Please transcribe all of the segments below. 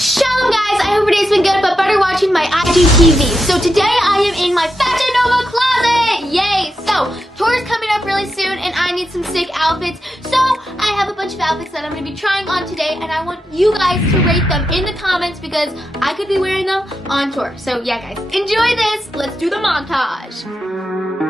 Shalom guys, I hope your day's been good, but better watching my IGTV. So today I am in my Fashion Nova closet! Yay! So, tour's coming up really soon and I need some sick outfits. So, I have a bunch of outfits that I'm going to be trying on today and I want you guys to rate them in the comments because I could be wearing them on tour. So yeah guys, enjoy this! Let's do the montage!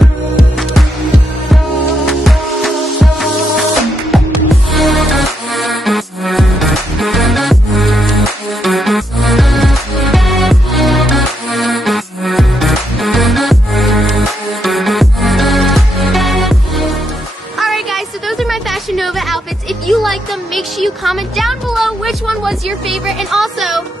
Guys, so those are my Fashion Nova outfits. If you like them, make sure you comment down below which one was your favorite and also,